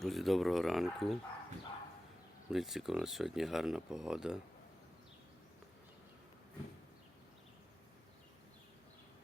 Друзі, доброго ранку. Яка у нас сьогодні гарна погода.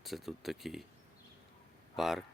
Це тут такий парк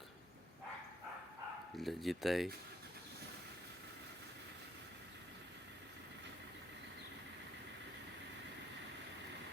для дітей.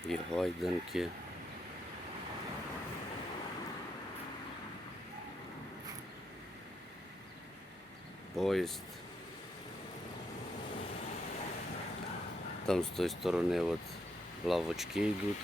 Є гойданки. Поїзд. Там з тої сторони от лавочки йдуть.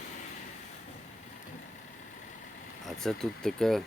А це тут таке,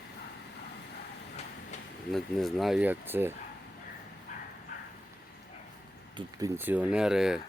не, не знаю як це. Тут пенсіонери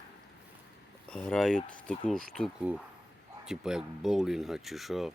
грають в таку штуку, типу як боулінга чи що.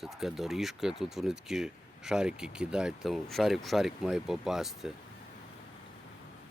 Це така доріжка, тут вони такі шарики кидають, там шарик в шарик має попасти.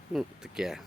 Ну, таке.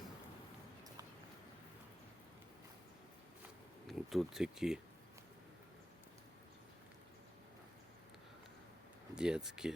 Тут такі детські.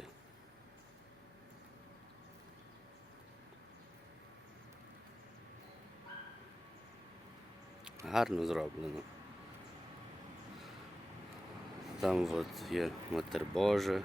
Гарно зроблено. Там от є Матер Божа.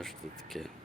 А що це таке?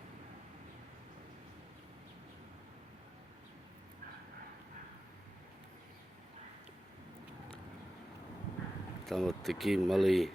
Там от такий малий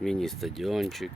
міні-стадіончик,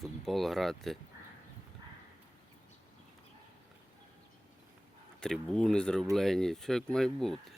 футбол грати. Трибуни зроблені, все як має бути.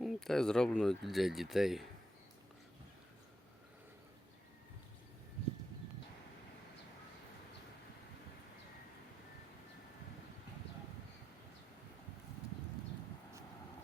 Та зроблено для дітей.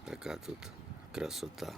Така тут красота.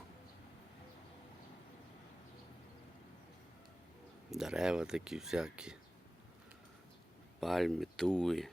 Дерева такі всякі. Пальми, туї.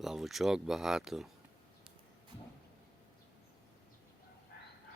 Лавочок багато.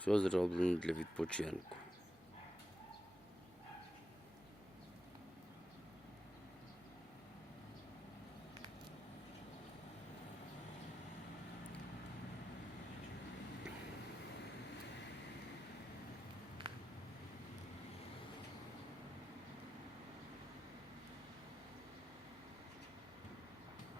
Все зроблено для відпочинку.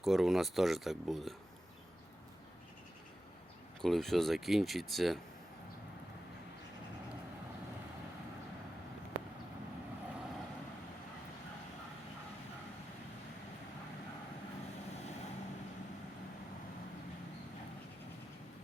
Скоро у нас теж так буде. Коли все закінчиться.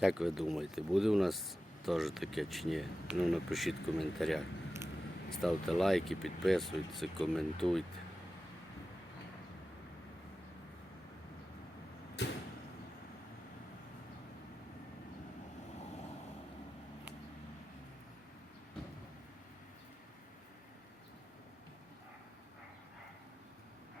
Як ви думаєте, буде у нас теж таке чи ні? Ну напишіть в коментарях. Ставте лайки, підписуйтесь, коментуйте.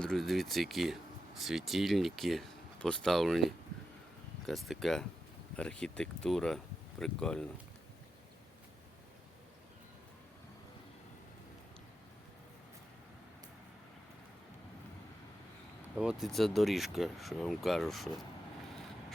Друзі, дивіться, які світильники поставлені. Якась така архітектура прикольна. А от і ця доріжка, що я вам кажу, що,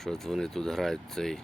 що от вони тут грають цей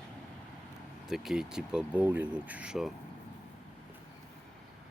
такий типу боулінгу чи що.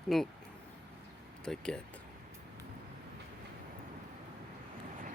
Ну, таке. то.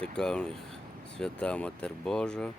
Така у них свята Матер Божа.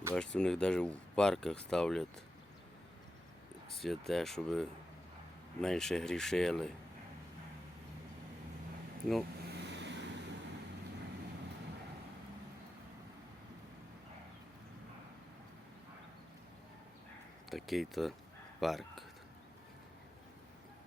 Бачите, у них навіть в парках ставлять святе, щоб менше грішили. Ну, Такий то парк.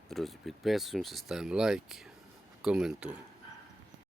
Друзі, підписуємося, ставимо лайки, коментуємо.